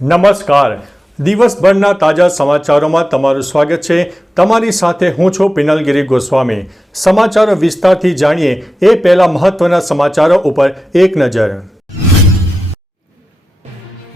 નમસ્કાર. દિવસભરના તાજા સમાચારોમાં તમારું સ્વાગત છે. તમારી સાથે હું છું પિનલગીરી ગોસ્વામી. સમાચારો વિસ્તારથી જાણીએ એ પહેલા મહત્વના સમાચારો ઉપર એક નજર.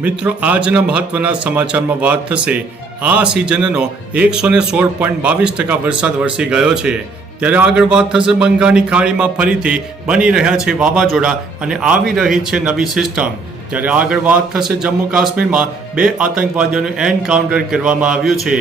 મિત્રો, આજના મહત્વના સમાચારમાં વાત થશે. આ સિઝનનો એકસો ને સોળ પોઈન્ટ બાવીસ ટકા વરસાદ વરસી ગયો છે. ત્યારે આગળ વાત થશે બંગાળની ખાડીમાં ફરીથી બની રહ્યા છે વાવાઝોડા અને આવી રહી છે નવી સિસ્ટમ. ત્યારે આગળ વાત થશે જમ્મુ કાશ્મીરમાં બે આતંકવાદીઓનું એન્કાઉન્ટર કરવામાં આવ્યું છે.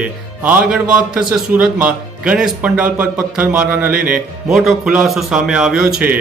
આગળ વાત થશે સુરતમાં ગણેશ પંડાલ પર પથ્થરમારાને લઈને મોટો ખુલાસો સામે આવ્યો છે.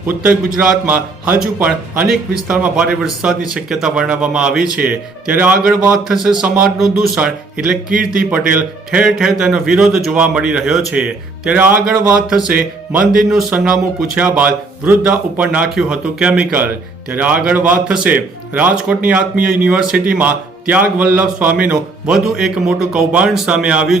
ઉત્તર ગુજરાતમાં હજુ પણ અનેક વિસ્તારમાં ભારે વરસાદની શક્યતા વર્ણવવામાં આવી છે. ત્યારે આગળ વાત થશે સમાજનું દૂષણ એટલે કીર્તિ પટેલ ઠેર ઠેર તેનો વિરોધ જોવા મળી રહ્યો છે. ત્યારે આગળ વાત થશે મંદિરનું સરનામું પૂછ્યા બાદ વૃદ્ધા ઉપર નાખ્યું હતું કેમિકલ. ત્યારે આગળ વાત થશે રાજકોટની આત્મીય યુનિવર્સિટીમાં ત્યાગ વલ્લભ સ્વામીનું વધુ એક મોટું કૌભાંડ સામે આવ્યું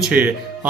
છે.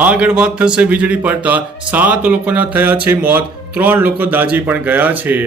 આગળ વાત થશે વીજળી પડતા સાત લોકોના થયા છે મોત. ત્રણ લોકો દાજી પણ ગયા છે.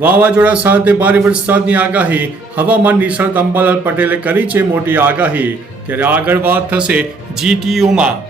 વાવાઝોડા સાથે ભારે વરસાદની આગાહી. હવામાન નિષ્ણાત અંબાલાલ પટેલે કરી છે મોટી આગાહી. ત્યારે આગળ વાત થશે જીટીયુમાં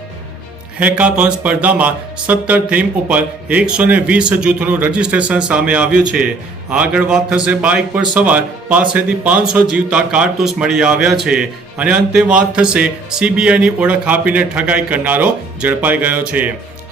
હેકાથોન સ્પર્ધામાં સત્તર થીમ ઉપર એકસો ને વીસ જૂથનું રજીસ્ટ્રેશન સામે આવ્યું છે. આગળ વાત થશે બાઇક પર સવાર. પાસેથી પાંચસો જીવતા કારતૂસ મળી આવ્યા છે. અને અંતે વાત થશે સીબીઆઈની ઓળખ આપીને ઠગાઈ કરનારો ઝડપાઈ ગયો છે.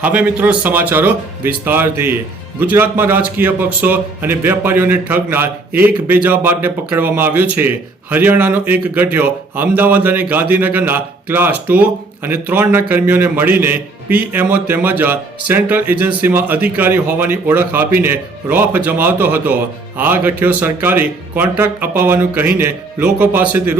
હવે મિત્રો સમાચારો વિસ્તારથી. ગુજરાતમાં રાજકીય પક્ષો અને વેપારીઓને ઠગનાર એક બેજાબાદને પકડવામાં આવ્યો છે. હરિયાણાનો એક ગઢિયો અમદાવાદ અને ગાંધીનગરના ક્લાસ ટુ અને ત્રણના કર્મીઓને મળીને પીએમઓ તેમજ સેન્ટ્રલ એજન્સીમાં અધિકારી હોવાની ઓળખ આપીને રોફ જમાવતો હતો. આ ગઠિયો સરકારી કોન્ટ્રાક્ટ અપાવવાનું કહીને લોકો પાસેથી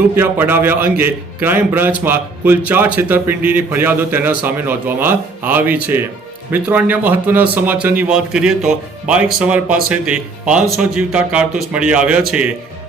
રૂપિયા પડાવ્યા અંગે ક્રાઇમ બ્રાન્ચમાં કુલ ચાર છેતરપિંડીની ફરિયાદો તેના સામે નોંધવામાં આવી છે. મિત્રો, અન્ય મહત્વના સમાચારની વાત કરીએ તો બાઇક સવાર પાસેથી પાંચસો જીવતા કારતૂસ મળી આવ્યા છે.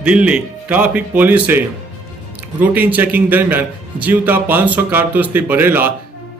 દિલ્હી ટ્રાફિક પોલીસે રૂટીન ચેકિંગ દરમિયાન જીવતા પાંચસો કારતૂસથી ભરેલા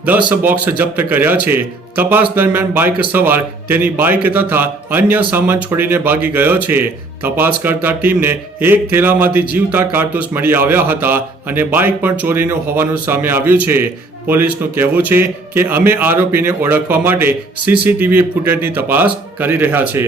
દસ બોક્સ જપ્ત કર્યા છે. તપાસ દરમિયાન બાઇક સવાર તેની બાઇક તથા અન્ય સામાન છોડીને ભાગી ગયો છે. તપાસ કરતા ટીમને એક થેલામાંથી જીવતા કારતૂસ મળી આવ્યા હતા અને બાઇક પણ ચોરીનું હોવાનું સામે આવ્યું છે. પોલીસનું કહેવું છે કે અમે આરોપીને ઓળખવા માટે સીસીટીવી ફૂટેજની તપાસ કરી રહ્યા છે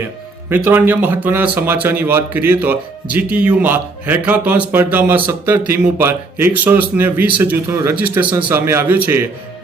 મિત્રો, અન્ય મહત્વના સમાચારની વાત કરીએ તો જીટીયુમાં હેકાથોન સ્પર્ધામાં સત્તર થીમ ઉપર એકસો વીસ જૂથનું રજીસ્ટ્રેશન સામે આવ્યું છે.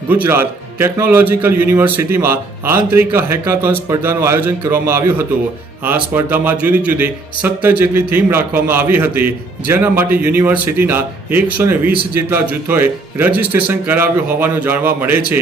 ગુજરાત ટેકનોલોજીકલ યુનિવર્સિટીમાં આંતરિક હેકાથોન સ્પર્ધાનું આયોજન કરવામાં આવ્યું હતું. આ સ્પર્ધામાં જુદી જુદી સત્તર જેટલી થીમ રાખવામાં આવી હતી, જેના માટે યુનિવર્સિટીના એકસો વીસ જેટલા જૂથોએ રજીસ્ટ્રેશન કરાવ્યું હોવાનું જાણવા મળે છે.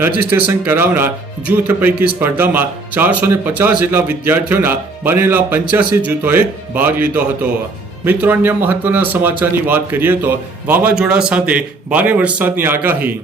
રજીસ્ટ્રેશન કરાવનાર જૂથ પૈકી સ્પર્ધામાં ચારસો પચાસ જેટલા વિદ્યાર્થીઓના બનેલા પંચ્યાસી જૂથોએ ભાગ લીધો હતો. મિત્રો, અન્ય મહત્વના સમાચારની વાત કરીએ તો વાવાઝોડા સાથે ભારે વરસાદની આગાહી.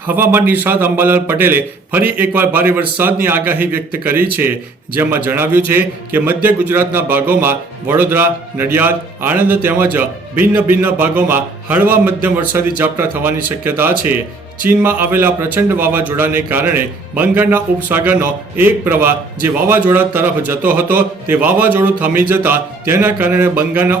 હવામાન નિષ્ણાત અંબાલાલ પટેલે ફરી એકવાર ભારે વરસાદની આગાહી વ્યક્ત કરી છે. જેમાં જણાવ્યું છે કે મધ્ય ગુજરાતના ભાગોમાં વડોદરા, નડિયાદ, આણંદ તેમજ ભિન્ન ભિન્ન ભાગોમાં હળવા મધ્યમ વરસાદી ઝાપટા થવાની શક્યતા છે. ચીનમાં આવેલા પ્રચંડ વાવાઝોડાને કારણે બંગાળના ઉપસાગરનો એક પ્રવાહ જે વાવાઝોડા તરફ જતો હતો તે વાવાઝોડું થમી જતા તેના કારણે બંગાળના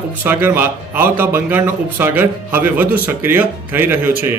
ઉપસાગરમાં આવતા બંગાળનો ઉપસાગર હવે વધુ સક્રિય થઈ રહ્યો છે.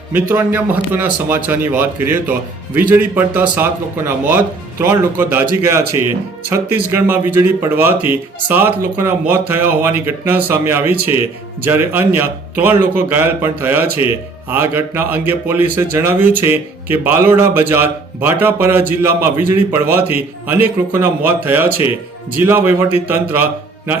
મિત્રો, અન્ય મહત્વના સમાચારની વાત કરીએ તો વીજળી પડતા સાત લોકોના મોત, ત્રણ લોકો દાજી ગયા છે. છત્તીસગઢમાં વીજળી પડવાથી સાત લોકોના મોત થયા હોવાની ઘટના સામે આવી છે, જ્યારે અન્ય ત્રણ લોકો ઘાયલ પણ થયા છે. આ ઘટના અંગે પોલીસે જણાવ્યું છે કે બાલોડા બજાર, ભાટાપરા જિલ્લામાં વીજળી પડવાથી અનેક લોકોના મોત થયા છે. જિલ્લા વહીવટી તંત્ર ના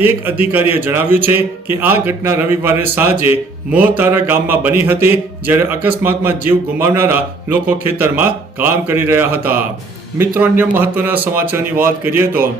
એક અધિકારીએ જણાવ્યું છે કે આ ઘટના રવિવારે સાંજે મોહતારા ગામમાં બની હતી, જ્યારે અકસ્માતમાં જીવ ગુમાવનારા લોકો ખેતરમાં કામ કરી રહ્યા હતા. મિત્રો, અન્ય મહત્વના સમાચારની વાત કરીએ તો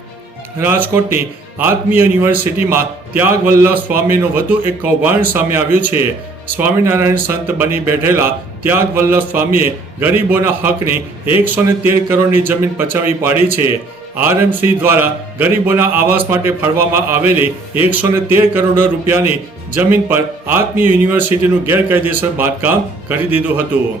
રાજકોટની આત્મીય યુનિવર્સિટીમાં ત્યાગવલ્લભ સ્વામીનું વધુ એક કૌભાંડ સામે આવ્યું છે. સ્વામિનારાયણ સંત બની બેઠેલા ત્યાગવલ્લભ સ્વામીએ ગરીબોના હકની એકસો ને તેર કરોડની જમીન પચાવી પાડી છે. આરએમસી દ્વારા ગરીબોના આવાસ માટે ફાળવામાં આવેલી એકસો તેર કરોડ રૂપિયાની જમીન પર આત્મીય યુનિવર્સિટીનું ગેરકાયદેસર બાંધકામ કરી દીધું હતું.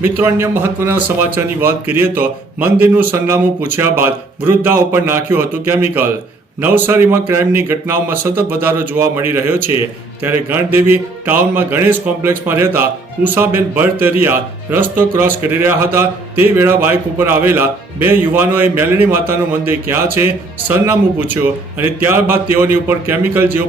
મિત્રો, અન્ય મહત્વના સમાચારની વાત કરીએ તો મંદિરનું સરનામું પૂછ્યા બાદ વૃદ્ધા ઉપર નાખ્યું હતું કેમિકલ. નવસારીમાં ક્રાઇમની ઘટનાઓમાં સતત વધારો જોવા મળી રહ્યો છે. ત્યારે ગણદેવી ટાઉનમાં ગણેશ કોમ્પ્લેક્સમાં રહેતા ઉષાબેન ભરતરિયા રસ્તો ક્રોસ કરી રહ્યા હતા. તે વેળા બાઇક ઉપર આવેલા બે યુવાનોએ મેલણી માતાનું મંદિર ક્યાં છે? સરનામું પૂછ્યું અને ત્યારબાદ તેઓની ઉપર કેમિકલ જેવો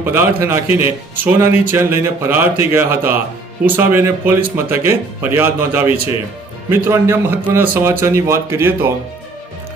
પદાર્થ નાખીને સોનાની ચેન લઈને ફરાર થઈ ગયા હતા. ઉષાબેને પોલીસ મથકે ફરિયાદ નોંધાવી છે. મિત્રો, અન્ય મહત્વના સમાચારની વાત કરીએ તો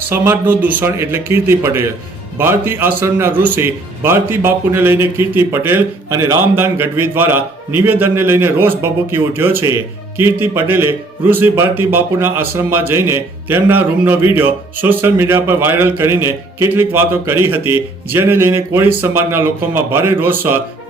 સમાજનું દૂષણ એટલે કીર્તિ પટેલ. ભારતી આશ્રમના ઋષિ ભારતી બાપુને લઈને કીર્તિ પટેલ અને રામદાન ગઢવી દ્વારા નિવેદનને લઈને રોષ ભભૂકી ઉઠ્યો છે. કીર્તિ પટેલે ઋષિ ભારતી બાપુના આશ્રમમાં જઈને તેમના રૂમનો વીડિયો સોશિયલ મીડિયા પર વાયરલ કરીને કેટલીક વાતો કરી હતી, જેને લઈને કોળી સમાજના લોકોમાં ભારે રોષ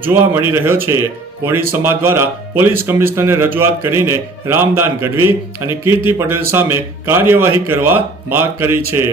જોવા મળી રહ્યો છે. કોળી સમાજ દ્વારા પોલીસ કમિશનરને રજૂઆત કરીને રામદાન ગઢવી અને કીર્તિ પટેલ સામે કાર્યવાહી કરવા માંગ કરી છે.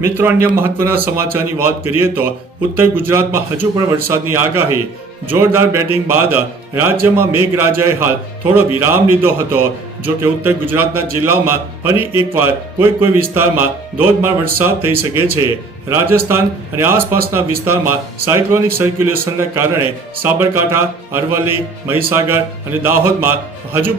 મિત્રો, અન્ય મહત્વના સમાચારની વાત કરીએ તો ઉત્તર ગુજરાતમાં હજુ પણ વરસાદની આગાહી. જોરદાર બેટિંગ બાદ રાજ્યમાં મેઘરાજાએ હાલ થોડો વિરામ લીધો હતો. જો કે ઉત્તર ગુજરાતના જિલ્લાઓમાં ફરી એકવાર કોઈ કોઈ વિસ્તારમાં ધોધમાર વરસાદ થઈ શકે છે. રાજસ્થાન અને આસપાસના વિસ્તારમાં સાયક્લોનિક સર્ક્યુલેશનના કારણે સાબરકાંઠા, અરવલ્લી, મહીસાગર અને દાહોદમાં હજુ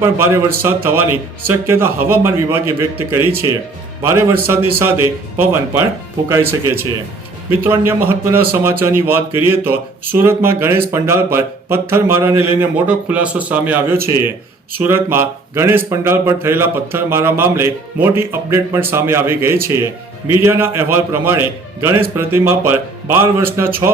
પણ ભારે વરસાદ થવાની શક્યતા હવામાન વિભાગે વ્યક્ત કરી છે. ભારે વરસાદની સાથે પવન પણ ફૂંકાઈ શકે છે. મિત્રો, અન્ય મહત્વના સમાચારની વાત કરીએ તો સુરતમાં ગણેશ પંડાલ પર પથ્થરમારાને લઈને મોટો ખુલાસો સામે આવ્યો છે. સુરતમાં ગણેશ પંડાલ પર થયેલા પથ્થરમારા મામલે મોટી અપડેટ પણ સામે આવી ગઈ છે. મીડિયાના અહેવાલ પ્રમાણે ગણેશ પ્રતિમા પર બાર વર્ષના છ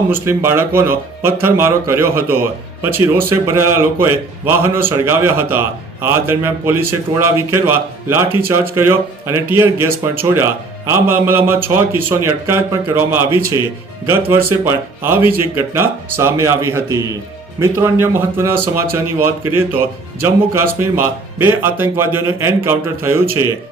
મુસ્લિમ બાળકોનો પથ્થરમારો કર્યો હતો. પછી રોષે ભરેલા લોકોએ વાહનો સળગાવ્યા હતા. આ દરમિયાન પોલીસે ટોળા વિખેરવા લાઠીચાર્જ કર્યો અને ટીયર ગેસ પણ છોડ્યા. આ મામલામાં છ કિસ્સોની અટકાયત પણ કરવામાં આવી છે. ગત વર્ષે પણ આવી જ એક ઘટના સામે આવી હતી. મિત્રો, અન્ય મહત્વના સમાચારની વાત કરીએ તો જમ્મુ કાશ્મીરમાં બે આતંકવાદીઓનું એન્કાઉન્ટર થયું છે.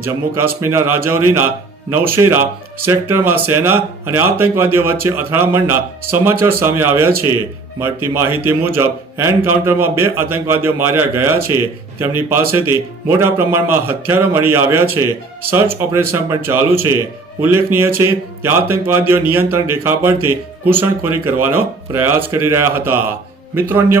જમ્મુ કાશ્મીરના રાજૌરીના નવશેરા સેક્ટરમાં સેના અને આતંકવાદીઓ વચ્ચે અથડામણના સમાચાર સામે આવ્યા છે. મળતી માહિતી મુજબ, એન્કાઉન્ટરમાં બે આતંકવાદીઓ માર્યા ગયા છે. તેમની પાસેથી મોટા પ્રમાણમાં હથિયારો મળી આવ્યા છે. સર્ચ ઓપરેશન પણ ચાલુ છે. ઉલ્લેખનીય છે કે આતંકવાદીઓ નિયંત્રણ રેખા પરથી ઘૂસણખોરી કરવાનો પ્રયાસ કરી રહ્યા હતા. મિત્રો, અન્ય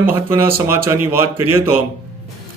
મહત્વના સમાચારની વાત કરીએ તો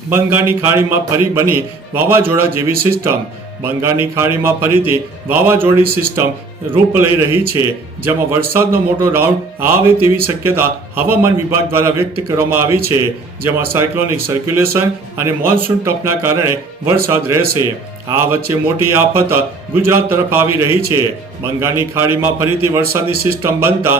બંગાળની ખાડીમાં ફરી બની વાવાઝોડા જેવી સિસ્ટમ બંગાળની ખાડીમાં ફરીથી વાવાઝોડી સિસ્ટમ રૂપ લઈ રહી છે, જેમાં વરસાદનો મોટો રાઉન્ડ આવે તેવી શક્યતા હવામાન વિભાગ દ્વારા વ્યક્ત કરવામાં આવી છે, જેમાં સાયક્લોનિક સર્ક્યુલેશન અને મોન્સૂન ટપના કારણે વરસાદ રહેશે. આ વચ્ચે મોટી આફત ગુજરાત તરફ આવી રહી છે. બંગાળની ખાડીમાં ફરીથી વરસાદની સિસ્ટમ બનતા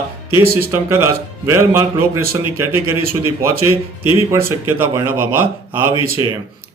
તે સિસ્ટમ કદાચ વેલમાર્ક લો પ્રેશરની કેટેગરી સુધી પહોંચે તેવી પણ શક્યતા વર્ણવવામાં આવી છે.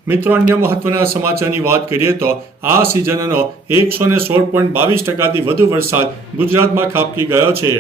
મિત્રો, અન્ય મહત્વના સમાચારની વાત કરીએ તો આ સિઝનનો એકસો ને સોળ પોઈન્ટ બાવીસ ટકાથી વધુ વરસાદ ગુજરાતમાં ખાબકી ગયો છે.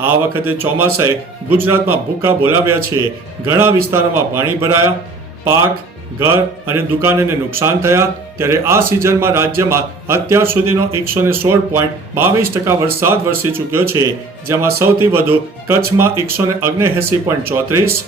આ વખતે ચોમાસાએ ગુજરાતમાં ભૂકા બોલાવ્યા છે. ઘણા વિસ્તારોમાં પાણી ભરાયા, પાક, ઘર અને દુકાનોને નુકસાન થયા. ત્યારે આ સિઝનમાં રાજ્યમાં અત્યાર સુધીનો એકસો ને સોળ પોઈન્ટ બાવીસ ટકા વરસાદ વરસી ચૂક્યો છે, જેમાં સૌથી વધુ કચ્છમાં એકસો ને ઓગણએંસી પોઈન્ટ ચોત્રીસ,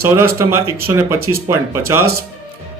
સૌરાષ્ટ્રમાં એકસો ને પચીસ પોઈન્ટ પચાસ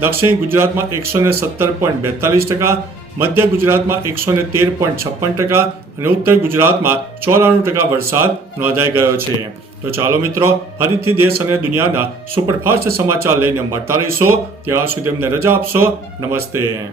દક્ષિણ ગુજરાતમાં એકસો ને સત્તર પોઈન્ટ બેતાલીસ ટકા, મધ્ય ગુજરાતમાં એકસો ને તેર પોઈન્ટ છપ્પન ટકા અને ઉત્તર ગુજરાતમાં ચોરાણું ટકા વરસાદ નોંધાઈ ગયો છે. તો ચાલો મિત્રો, ફરીથી દેશ અને દુનિયાના સુપરફાસ્ટ સમાચાર લઈને મળતા રહીશો. ત્યાં સુધી અમને રજા આપશો. નમસ્તે.